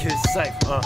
Kid Cypher, uh.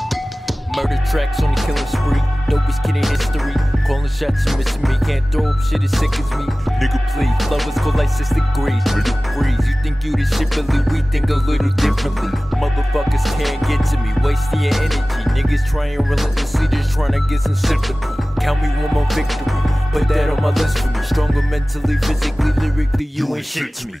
Murder tracks on the killing spree. Dopest kid history. Calling shots, you missing me. Can't throw up shit, it sickens me. Nigga, please. Love is cold like six degrees. Nigga, freeze. You think you this shit, Billy? We think a little differently. Motherfuckers can't get to me. Wasting your energy. Niggas trying relentlessly, just trying to get some sympathy. Count me one more victory. Put that on my list for me. Stronger mentally, physically, lyrically, you ain't shit to me.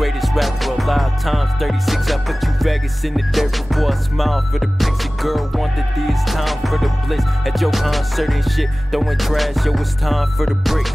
Greatest rapper alive, times 36. I put you Vegas in the dirt before I smile for the pics. Your girl wanted these time for the bliss. At your concert and shit, throwing trash, yo, it's time for the bricks.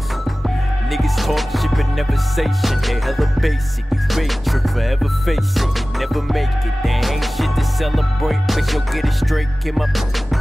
Niggas talk shit but never say shit. They hella basic. You fake trip, forever face it. You never make it. There ain't shit to celebrate, but you'll get it straight. Get my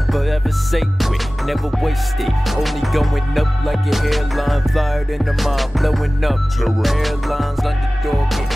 forever sacred, never wasted. Only going up like your hairline, flyer in the mob, blowing up. Terror. Airlines, underdog, getting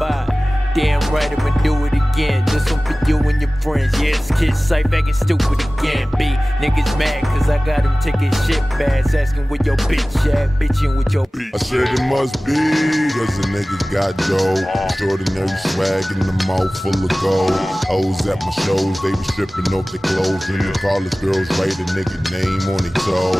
Damn right, I'ma do it again. This one for you and your friends. Yes, kids, sight acting stupid again. B niggas mad I got them taking shit bags. Asking where your bitch at, bitching with your bitch. I said it must be, cause the niggas got dough. Extraordinary swag in the mouth full of gold. Hoes at my shows, they be stripping off their clothes. And the college girls write a nigga name on their toe.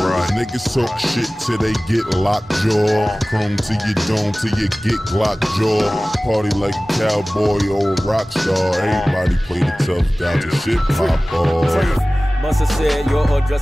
Niggas talk shit till they get locked jaw. Chrome to your dome till you get Glock jaw. Party like a cowboy or a rock star. Everybody play the tough guy to shit pop off. Must have said you're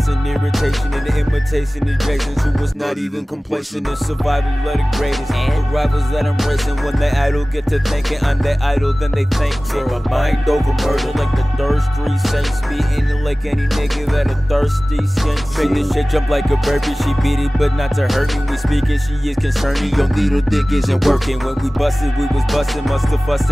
an irritation and the imitation of Jason's who was not even complacent in survival of the greatest. The rivals that I'm racing when they idle get to thinking I'm their idol, then they think for a mind over murder like the third street saints beating it like any nigga that a thirsty skank. Make this shit jump like a baby, she beat it but not to hurt me. We speaking, she is concerning. Your little dick isn't working. When we busted, we was busting, must have fussed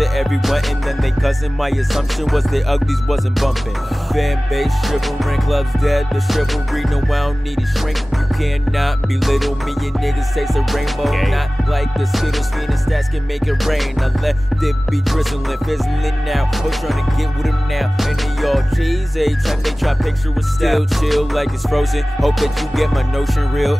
everyone and then they cussing. My assumption was the uglies wasn't bumping. Fan base shivering, clubs dead. The chivalry, no, I don't need a shrink. You cannot belittle me. And niggas taste a rainbow, not like the Skittles. Phoenix stats can make it rain. I let it be drizzling, fizzling now. Who's trying to get with him now? And they all cheese. Every time they try picture with still chill like it's frozen. Hope that you get my notion real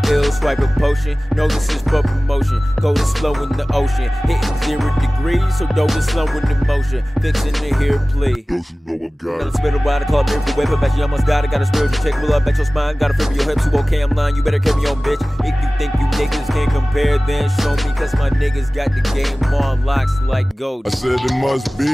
ill. Swipe a potion. No, this is for promotion. Go to slow in the ocean. Hitting zero degrees, so dope is slow in the motion. Fixing to hear plea. Don't you know I got Gotta it? spin around the club, miracle whip it, bet you almost got it. Got a spiritual check, will up at your spine. Got a feel your hips, you okay, I'm lying. You better carry on, bitch. If you think you niggas can't compare, then show me, cause my niggas got the game on locks like gold. I said it must be,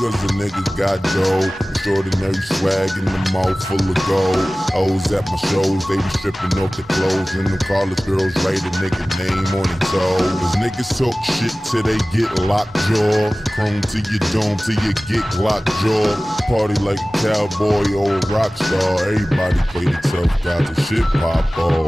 cause the niggas got dough. Extraordinary swag in the mouth full of gold. Hoes at my shows, they be stripping off their clothes. And the college girls write a nigga name on their toe. Cause niggas talk shit till they get locked jaw. Chrome to your dome till you get locked jaw. Party like a cowboy or a rock star. Everybody play the tough guy the shit pop off.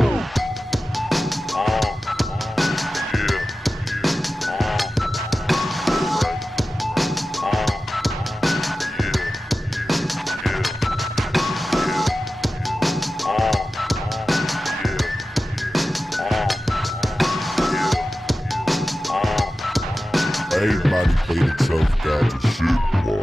Everybody play the tough guy to shit, bro.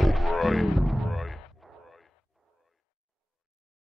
Right.